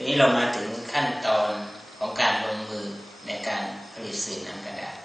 ทีนี้เรามาถึงขั้นตอนของการลงมือในการผลิตสื่อหนังกระดาษ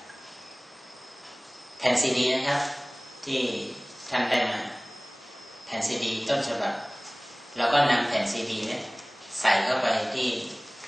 แผ่นซีดีนะครับ ที่ท่านได้มา แผ่นซีดีต้นฉบับเราก็นำแผ่นซีดีเนี่ยใส่เข้าไปที่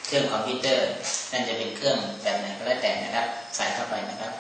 เครื่องคอมพิวเตอร์นั่นจะเป็นเครื่องแบบไหนก็แล้วแต่นะครับ ใส่เข้าไปนะครับ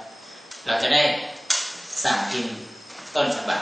เราจะได้สั่งพิมพ์ต้นฉบับ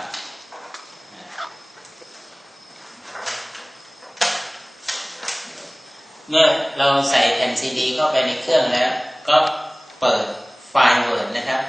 เมื่อเราใส่แผ่นซีดีเข้าไปในเครื่องแล้ว ก็เปิดไฟล์ Word นะครับ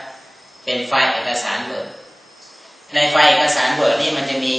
เป็นไฟล์เอกสาร Word ในไฟล์เอกสาร Word นี่มันจะมี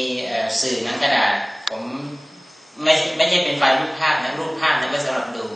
สื่อหนังกระดาษ ผมไม่ไม่ใช่เป็นไฟล์รูปภาพนะรูปภาพนั้นก็สำหรับดู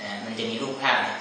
นะมันจะมีรูปภาพนะ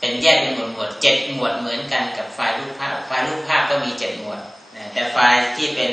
เป็นแยกเป็นหมวดหมวดเจ็ดหมวดเหมือนกันกับไฟล์รูปภาพ ไฟล์รูปภาพก็มีเจ็ดหมวดนะแต่ไฟล์ที่เป็น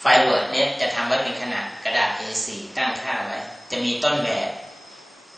ไฟล์ Word เนี่ยจะทำไว้เป็นขนาดกระดาษ A4 ตั้งค่าไว้ จะมีต้นแบบ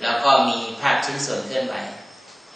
แล้วก็มีภาพชิ้นส่วนเคลื่อนไหว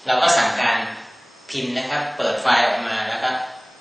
เราก็สั่งการพิมพ์นะครับ เปิดไฟล์ออกมาแล้วก็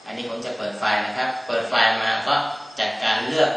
อันนี้ผมจะเปิดไฟล์นะครับ เปิดไฟล์มาก็จัดการเลือก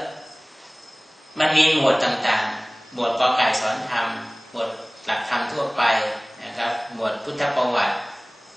มันมีหมวดต่างๆ หมวดกอไก่สอนธรรม หมวดหลักธรรมทั่วไปนะครับ หมวดพุทธประวัติ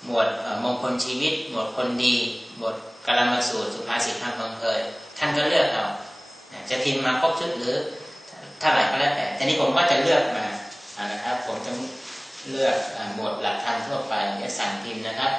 หมวดมงคลชีวิต หมวดคนดี หมวดกลมาสูตรสุภาษิตคำพังเพยท่านก็เลือกเอาจะพิมพ์มาครบชุดหรือเท่าไหร่ก็แล้วแต่ทีนี้ผมก็จะเลือกมา นะครับ ผมจะเลือกหมวดหลักธรรมทั่วไปจะสั่งพิมพ์นะครับ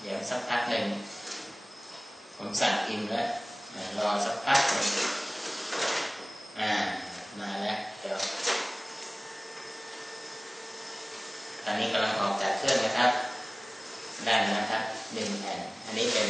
เดี๋ยวสักพักหนึ่งผมสั่งพิมพ์แล้วรอสักพักหนึ่งอ่ามาแล้วเดี๋ยวตอนนี้กำลังออกจากเครื่องนะครับด้นะครับหนึ่งแผ่นอันนี้เป็น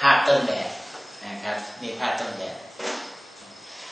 ภาพต้นแบบนะครับนี่ภาพต้นแบบ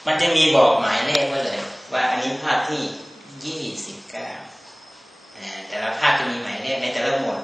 มันจะมีบอกหมายเลขไว้เลย ว่าอันนี้ภาพที่ยี่สิบเก้าแต่ละภาพจะมีหมายเลขในแต่ละหมวด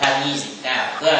ภาพยี่สิบเก้าเพื่อ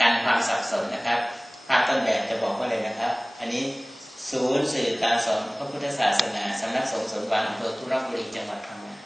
กันความสับสนนะครับ ภาพต้นแบบจะบอกว่าเลยนะครับ อันนี้ศูนย์สื่อการสอนพระพุทธศาสนาสำนักสงฆ์สมบัติอำเภอทุรบุรีจังหวัดพังงา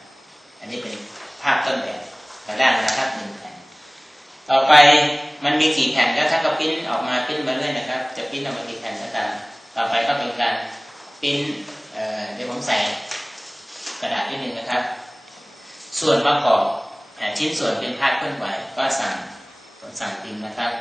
อันนี้เป็นภาพต้นแบบกระด้านนะครับหนึ่งแผ่นต่อไปมันมีกี่แผ่นก็ถ้าก็ปิ้นออกมาปิ้นมาเรื่อยนะครับ จะปิ้นออกมากี่แผ่นก็ตามต่อไปก็เป็นการปิ้น เดี๋ยวผมใส่กระดาษนิดนึงนะครับ ส่วนประกอบชิ้นส่วนเป็นภาพเคลื่อนไหวก็สั่งสั่งพิมพ์นะครับ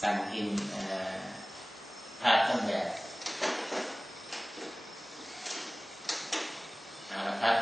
สั่งพิมพ์ภาพต้นแบบเอาละครับ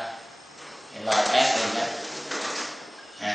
เดี๋ยวรอแป๊บนึงนะอ่า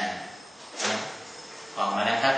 ออกมานะครับ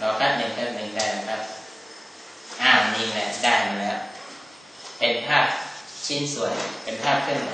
รอแป๊บหนึ่งแป๊บหนึ่งได้นะครับอ้าวนี่แหละได้มาแล้ว เป็นภาพชิ้นส่วน เป็นภาพเคลื่อนไหว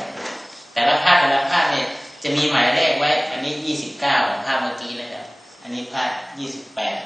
แต่ละภาพแต่ละภาพเนี่ยจะมีหมายเลขไว้ อันนี้ยี่สิบเก้าภาพเมื่อกี้นะครับ อันนี้ภาพยี่สิบแปด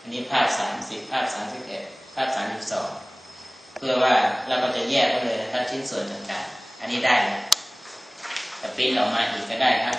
อันนี้ภาพสามสิบภาพสามสิบเอ็ดภาพสามสิบสองเพื่อว่าเราก็จะแยกไว้เลยนะครับชิ้นส่วนต่างๆ อันนี้ได้แล้วแต่ปริ้นออกมาอีกก็ได้ครับ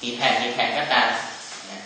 กี่แผ่นกี่แผ่นก็ตามนะ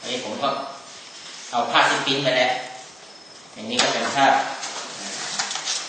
อันนี้ผมก็เอาภาพที่ปริ้นไปแล้วอย่างนี้ก็เป็นภาพ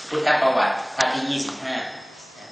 พุทธประวัติภาพที่ยี่สิบห้า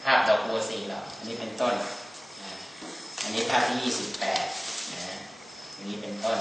ภาพดอกบัวสีเหล่าอันนี้เป็นต้น อันนี้ภาพที่ยี่สิบแปดอันนี้เป็นต้น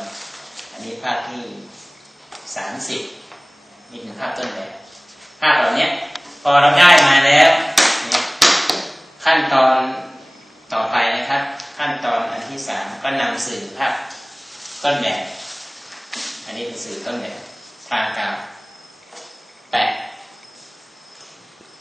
อันนี้ภาพที่สามสิบนี่เป็นภาพต้นแบบภาพเหล่านี้พอเราได้มาแล้วขั้นตอนต่อไปนะครับ ขั้นตอนอันที่สามก็นำสื่อภาพต้นแบบ อันนี้เป็นสื่อต้นแบบทางกาวแปะ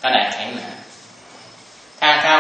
กระดาษแข็งหนาทากา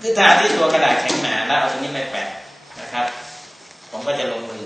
คือทาที่ตัวกระดาษแข็งหนาแล้วเอาตัวนี้ไปแปะนะครับ ผมก็จะลงมือ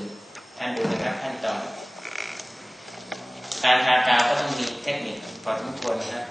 ท่านดูนะครับขั้นตอน การทากาวก็ต้องมีเทคนิคพอสมควรนะครับ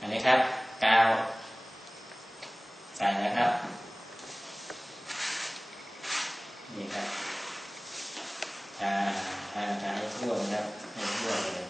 อันนี้ครับ กาวใส่นะครับ นี่ครับทาทาทาให้ทั่วนะครับให้ทั่วเลย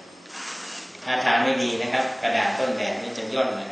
ถ้าทาไม่ดีนะครับ กระดาษต้นแบบนี่จะย่นเลย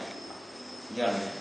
ย่นเลย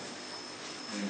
อืม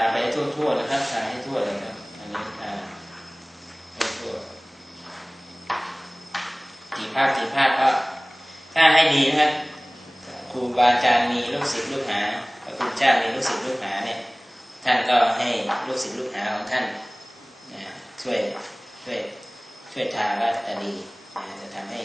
าไปให้ ทั่วนะครับทาให้ทั่วเลยครับอันนี้ทาให้ทั่วกี่ภาคกี่ภาคก็ถ้าให้ดีนะครับครูบาอาจารย์มีลูกศิษย์ลูกหาพระคุณเจ้ามีลูกศิษย์ลูกหาเนี่ย ท่านก็ให้ลูกศิษย์ลูกหาของท่านนะช่วยช่วยช่วยทาก็จะดีจะทำให้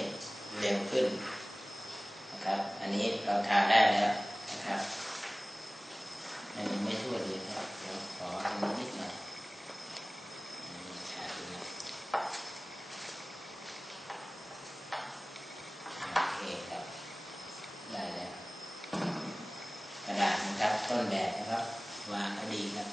เร็วขึ้นนะครับ อันนี้เราทาได้แล้วนะครับอันนี้ไม่ทั่วดีครับเดี๋ยวขอตรงนี้นิดหน่อยอันนี้ทาดูนะโอเคครับ ได้แล้ว กระดาษนะครับ ต้นแบบนะครับ วางก็ดีครับ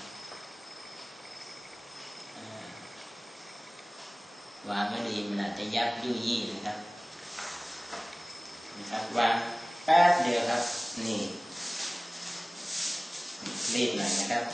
อ่าวางไม่ดีมันอา จะยับยุ่ยยี่นะครับนะครับวางแป๊บเดียวครับ นี่รีบหน่อยนะครับ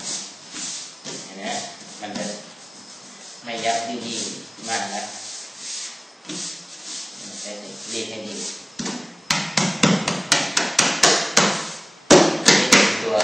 เห็นไหมมันจะไม่ยับยุ่ยยี่มากนะวใช้รีดให้ดี นี่เป็นตัว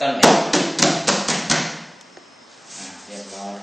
ต้นแบบอ่าเรียบร้อย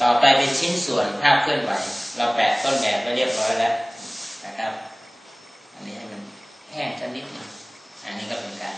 ต่อไปเป็น ชิ้นส่วนภาพเคลื่อนไหว เราแปะต้นแบบไปเรียบร้อยแล้วนะครับ อันนี้ให้มันแห้งสักนิดหนึงอันนี้ก็เป็นการ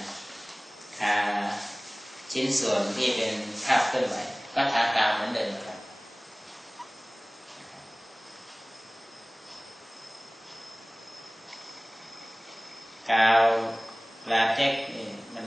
ทาชิ้นส่วนที่เป็นภาพเคลื่อนไหว ก็ทากาวเหมือนเดิมครับกาวลาเท็กนี่มัน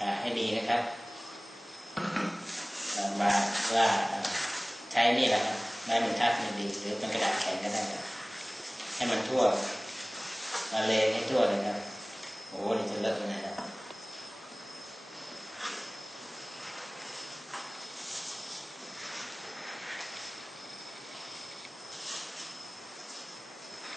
กาให้ดีนะครับ เรามาว่าใช้นี่แหละครับไม้บรรทัดมันดี หรือเป็นกระดาษแข็งก็ได้ครับให้มันทั่วมาเลงให้ทั่วเลยครับโอ้โหนี่จะเลิกยังไงครับ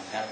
นะครับ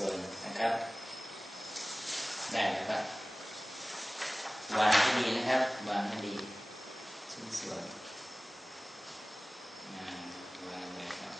เกินนะครับได้แล้วครับ วางให้ดีนะครับ วางให้ดี ชิ้นส่วนอ่าวางเลยครับ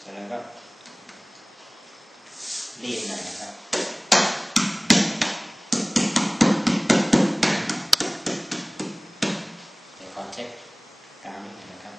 เสร็จแล้วก็รีดหน่อยนะครับ เดี๋ยวขอเช็คกาวนิดหนึงนะครับ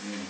อืม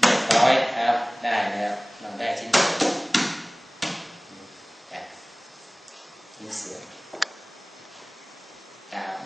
เรียบร้อยครับ ได้แล้ว เราได้ชิ้นส่วนแปะชิ้นส่วนกาว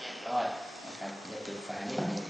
เรียบร้อยนะครับเดี๋ยวปิดฝานิดนึง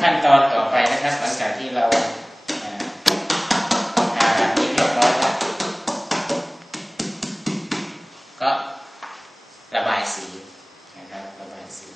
ขั้นตอนต่อไปนะครับ หลังจากที่เราอ่าทาแบบนี้เรียบร้อยแล้ว ก็ระบายสีนะครับ ระบายสี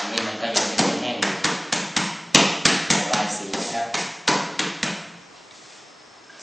อันนี้มันก็ยังไม่แห้งอยู่ระบายสีนะครับ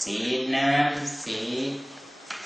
สีน้ำสี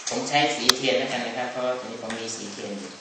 ผมใช้สีเทียนแล้วกันนะค รับเพราะว่าตอนนี้ผมมีสีเทียนอยู่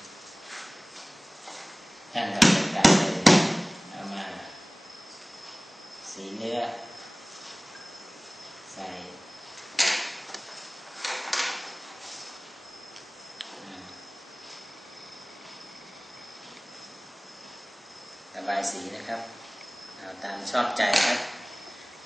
ท่านก็จัดการเลยเอามา สีเนื้อ ใส่ระบายสีนะครับ เอาตามชอบใจครับ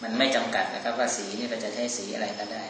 มันไม่จำกัดนะครับว่าสีนี่ก็จะใช้สีอะไรก็ได้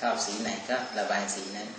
ชอบสีไหนก็ระบายสีนั้น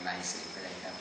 มระบายสีไปเลยครับ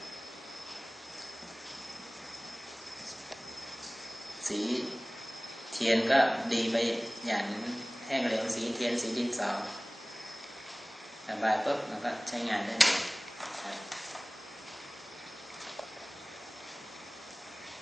สีเทียนก็ดีไปอย่างหนึ่งแห้งเร็วสีเทียนสีดินสอระบายปุ๊บมันก็ใช้งานได้เลยครับ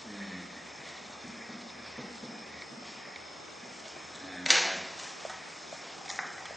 อืมอ่า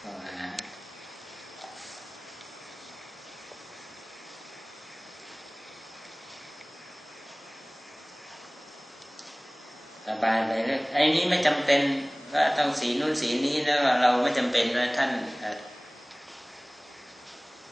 ก็หา ระบายไปเรื่อยไอ้นี้ไม่จำเป็นว่าต้องสีนู้นสีนี้แล้วเราไม่จำเป็นว่าท่าน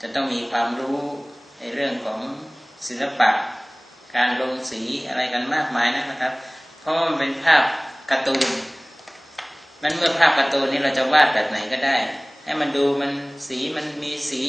จะต้องมีความรู้ในเรื่องของศิลปะ การลงสีอะไรกันมากมายนะครับ เพราะมันเป็นภาพการ์ตูน มันเมื่อภาพการ์ตูนนี้เราจะวาดแบบไหนก็ได้ ให้มันดูมันสีมันมีสี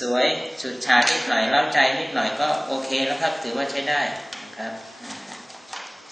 สวยฉุดฉาดนิดหน่อยเล้าใจนิดหน่อยก็โอเคแล้วครับถือว่าใช้ได้นะครับ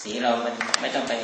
สีเรามันไม่ต้องไป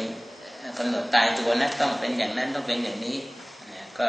กำหนดตายตัวนะ ต้องเป็นอย่างนั้นต้องเป็นอย่างนี้ก็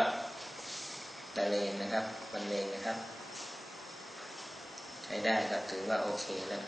บรรเลงนะครับบรรเลงนะครับ ใช้ได้ก็ถือว่าโอเคแล้ว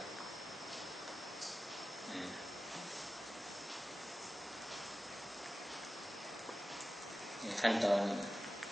ขั้นตอน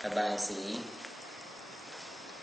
ระบายสี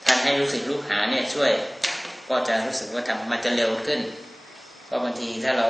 ท่านให้รู้สึกลูกหาเนี่ยช่วย ก็จะรู้สึกว่าทำมันจะเร็วขึ้น เพราะบางทีถ้าเรา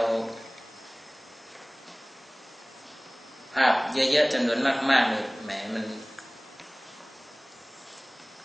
ภาพเยอะๆจำนวนมากๆเลยแหมมัน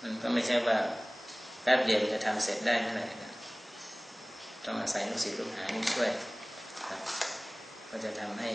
มันก็ไม่ใช่ว่าแป๊บเดียวจะทำเสร็จได้เมื่อไหร่นะต้องอาศัยลูกศิษย์ลูกหาช่วยครับ ก็จะทำให้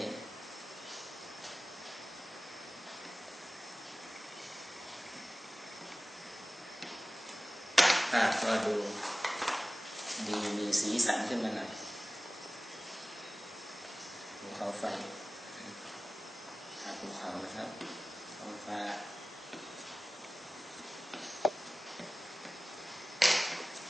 ภาพก็ดูดีมีสีสันขึ้นมาหน่อยภูเขาไฟ ภูเขานะครับท้องฟ้า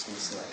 ที่สวย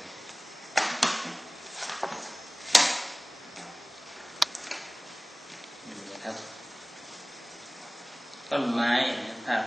นี่นะครับ ต้นไม้นะครับ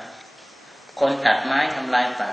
คนตัดไม้ทำลายป่า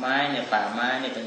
ไม้เนี่ยป่าไม้เนี่ยเป็น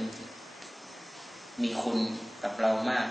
มีคุณ กับเรามาก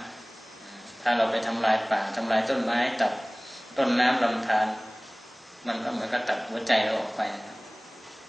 ถ้าเราไปทำลายป่าทำลายต้นไม้ตัดต้นน้ำลำธารมันก็เหมือนกับตัดหัวใจเราออกไปนะครับ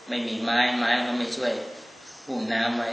ไม่มีไม้ไม้ก็ไม่ช่วยพุ่มน้ำไว้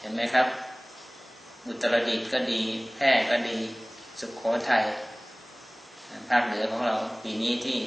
เห็นไหมครับ อุตรดิตถ์ก็ดี แพร่ก็ดี สุขโขทัยภาคเหนือของเราปีนี้ที่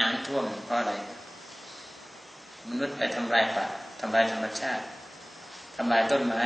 น้ำท่วมเพราะอะไร มนุษย์ไปทำลายป่าทำลายธรรมชาติทำลายต้นไม้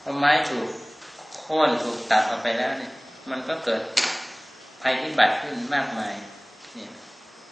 เพอไม้ถูก ค่นถูกตัดออกไปแล้วเนี่ย มันก็เกิดภัยพิบัติขึ้นมากมายเนี่ย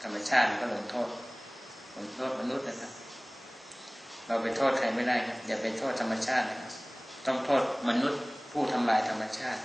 ธรรมชาติก็ลงโทษลงโทษมนุษย์นะครับ เราไปโทษใครไม่ได้ครับ อย่าไปโทษธรรมชาตินะครับ ต้องโทษมนุษย์ผู้ทำลายธรรมชาติ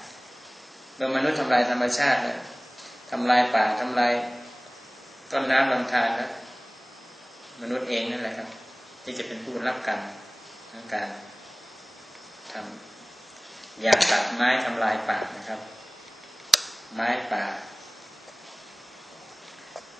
เมื่อมนุษย์ทำลายธรรมชาติแล้วทำลายป่าทำลายต้นน้ำลำธารแล้วมนุษย์เองนั่นแหละครับ ที่จะเป็นผู้รับกรรมทั้งการทำ อย่าตัดไม้ทำลายป่านะครับ ไม้ป่า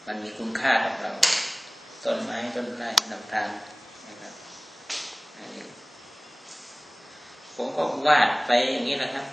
มันมีคุณค่ากับเรา ต้นไม้ต้นไม้ลำธารนะครับอันนี้ผมก็วาดไปอย่างนี้แหละครับ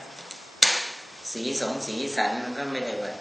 สีสองสีสันมันก็ไม่ได้ว่า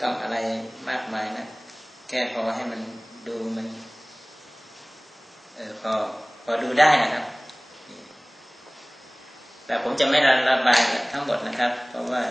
ต้องอะไรมากมายนะ แค่พอให้มันดูมัน เออพอพอดูได้นะครับ แต่ผมจะไม่ระบายทั้งหมดนะครับ เพราะว่า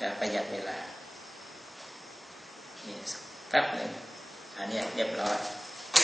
จะประหยัดเวลานี่แป๊บหนึ่งอันนี้เรียบร้อย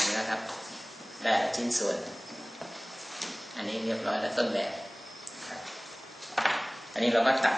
นี่นะครับ ได้ชิ้นส่วน อันนี้เรียบร้อยแล้วต้นแบบอันนี้เราก็ตัด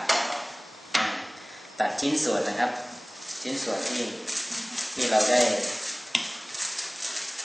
ตัดชิ้นส่วนนะครับ ชิ้นส่วนที่ที่เราได้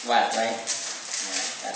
วาดไว้ตัด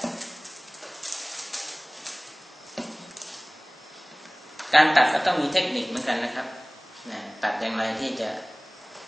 การตัดก็ต้องมีเทคนิคเหมือนกันนะครับนะตัดอย่างไรที่จะ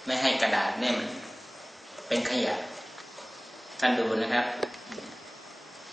ไม่ให้กระดาษเนี่ยมันเป็นขยะท่านดูนะครับ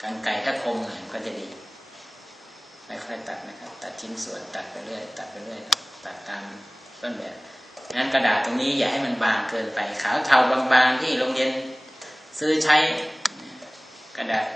การไก่ถ้าคมหน่อยก็จะดีไม่ค่อยตัดนะครับ ตัดชิ้นส่วนตัดไปเรื่อยตัดไปเรื่อยตัดตามต้นแบบงั้นกระดาษตรงนี้อย่าให้มันบางเกินไป ขาวเทาบางๆที่โรงเรียนซื้อใช้กระดาษ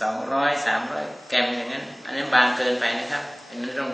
สองร้อยสามร้อยแกมอย่างนั้น อันนั้นบางเกินไปนะครับ อันนั้นต้อง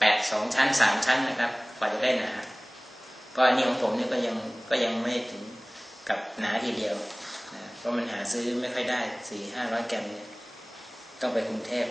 แปดสองชั้นสามชั้นนะครับกว่าจะได้หนาก็อันนี้ของผมเนี่ยก็ยังก็ยังไม่ถึงกับหนาทีเดียวนะเพราะมันหาซื้อไม่ค่อยได้สี่ห้าร้อยแกมเนี่ยต้องไปกรุงเทพ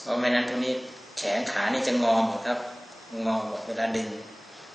เพราะไม่นั้นตรงนี้แขนขานี่จะงอหมดครับ งอหมดเวลาดึง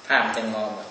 ภาพมันจะงอหมด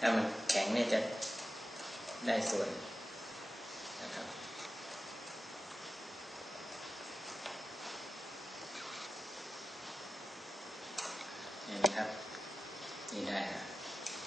ถ้ามันแข็งเนี่ยจะได้ส่วนนะครับ นี่นะครับ นี่ได้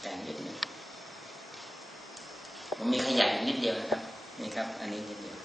แต่งนิดนึงผมมีขยะอยู่นิดเดียวนะครับ นี่ครับ อันนี้นิดเดียว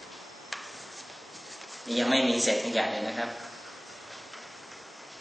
นี่ยังไม่มีเศษขยะเลยนะครับ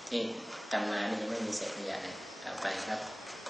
ที่ตำมานี่ยังไม่มีเศษขยะเลยเอาไปครับ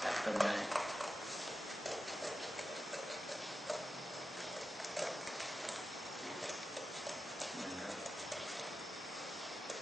ตัดต้นไม้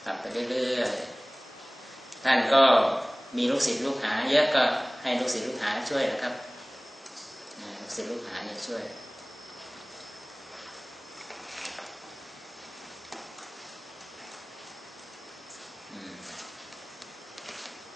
ตัดไปเรื่อยๆท่านก็ มีลูกศิษย์ลูกหา เยอะก็ให้ลูกศิษย์ลูกหาช่วยนะครับลูกศิษย์ลูกหาเนี่ยช่วย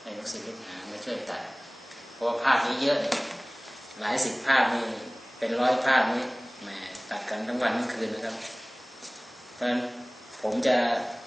ให้ลูกศิษย์ลูกหามาช่วยตัดเพราะว่าภาพนี้เยอะเลยหลายสิบภาพนี่เป็นร้อยภาพนี่แหมตัดกันทั้งวันทั้งคืนนะครับเพราะฉะนั้นผมจะ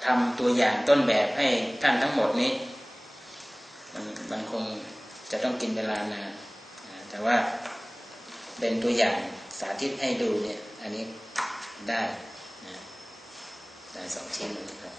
ทำตัวอย่างต้นแบบให้ท่านทั้งหมดนี้ มันมันคงจะต้องกินเวลานานอ่าแต่ว่าเป็นตัวอย่างสาธิตให้ดูเนี่ย อันนี้ได้นะได้สองชิ้นนะครับ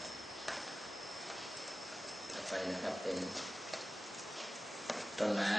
ต่อไปนะครับเป็นต้นไม้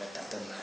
ระดับต้นไม้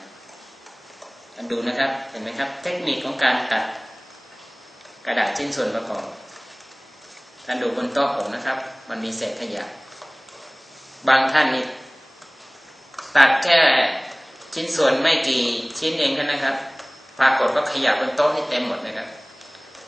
ท่านดูนะครับ เห็นไหมครับ เทคนิคของการตัดกระดาษชิ้นส่วนประกอบท่านดูบนโต๊ะผมนะครับ มันมีเศษขยะ บางท่านนี่ ตัดแค่ชิ้นส่วนไม่กี่ชิ้นเองกันนะครับ ปรากฏว่าขยะบนโต๊ะนี่เต็มหมดนะครับ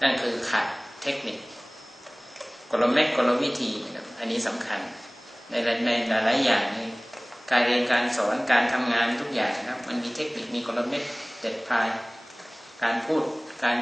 นั่นคือขาดเทคนิคกลเม็ดกลวิธีนะครับอันนี้สำคัญ ในในหลายๆอย่างในการเรียนการสอนการทำงานทุกอย่างนะครับ มันมีเทคนิคมีกลเม็ดเด็ดพาย การพูดการ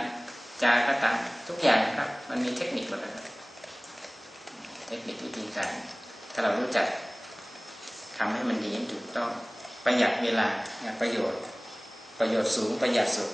จาก็ตามทุกอย่างนะครับ มันมีเทคนิคหมดนะครับเทคนิควิธีการถ้าเรารู้จัก ทำให้มันดีถูกต้องประหยัดเวลาประโยชน์ ประโยชน์สูงประหยัดสุด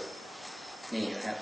นี่นะครับ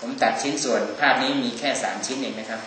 ผมตัดชิ้นส่วนภาพนี้มีแค่สามชิ้นเองนะครับ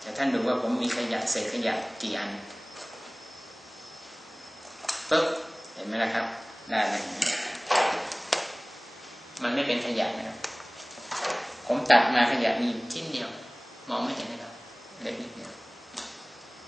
แต่ท่านดูว่าผมมีขยะเศษขยะกี่อันปึ๊บเห็นไหมล่ะครับ ได้ไหมมันไม่เป็นขยะนะครับ ผมตัดมาขยะมีชิ้นเดียว มองไม่เห็นนะครับเล็กนิดเดียว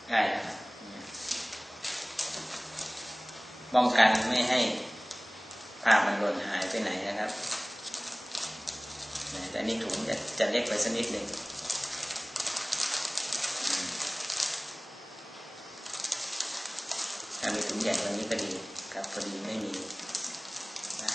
ได้แล้วครับ ป้องกันไม่ให้ภาพมันหล่นหายไปไหนนะครับ แต่นี่ถุงจะจะเล็กไปสักนิดหนึ่งถ้ามีถุงใหญ่กว่านี้ก็ดีครับพอดีไม่มี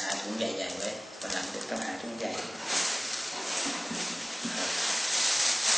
หาถุงใหญ่ๆไว้วันหลังเดี๋ยวต้องหาถุงใหญ่ครับ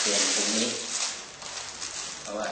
เปลี่ยนถุงนี้ เพราะว่า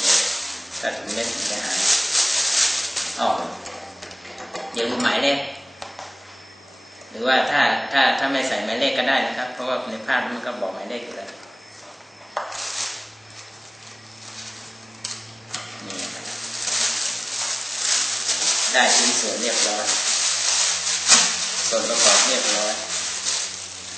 เดี๋ยวถ้าถุงเล็กมันจะหายออกอย่าลืมหมายเลข หรือว่าถ้าถ้าถ้าไม่ใส่หมายเลขก็ได้นะครับ เพราะว่าในภาพมันก็บอกหมายเลขอยู่แล้วนี่นะครับ ได้ชิ้นส่วนเรียบร้อย ส่วนประกอบเรียบร้อย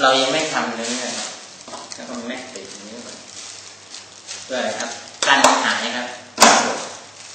เรายังไม่ทำเนื้อนแล้วก็แม็กติดอย่นี้ก่อนเพื่ออะไรครับกันหายครับ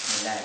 ไม่ได้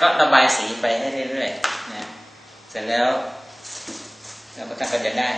ก็ระบายสีไปให้เรื่อยๆนะเสร็จแล้วเราก็ก็จะได้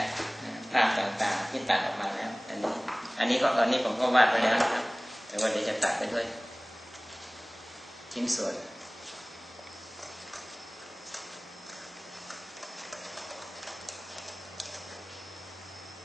ภาพต่างๆที่ตัดออกมาแล้ว อันนี้ อันนี้ก็ตอนนี้ผมก็วาดไว้แล้วครับ แต่ว่าเดี๋ยวจะตัดไปด้วย ชิ้นส่วน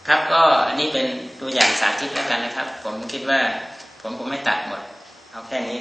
ครับก็อันนี้เป็นตัวอย่างสาธิตแล้วกันนะครับ ผมคิดว่าผมคงไม่ตัดหมด เอาแค่นี้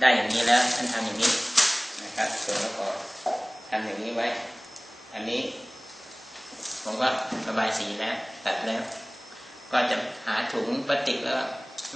ได้อย่างนี้แล้วท่านทำอย่างนี้นะครับส่วนแล้วก็ทำอย่างนี้ไว้ อันนี้ ผมก็ระบายสีแล้ว ตัดแล้ว ก็จะหาถุงพลาสติกแล้ว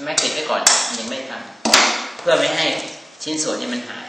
แม็กติดไว้ก่อนยังไม่ทำเพื่อไม่ให้ ชิ้นส่วนที่มันหาย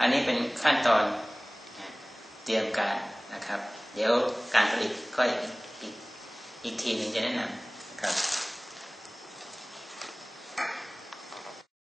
อันนี้เป็นขั้นตอนเตรียมการนะครับ เดี๋ยวการผลิตก็อีกอีกอีกทีหนึ่งจะแนะนำครับ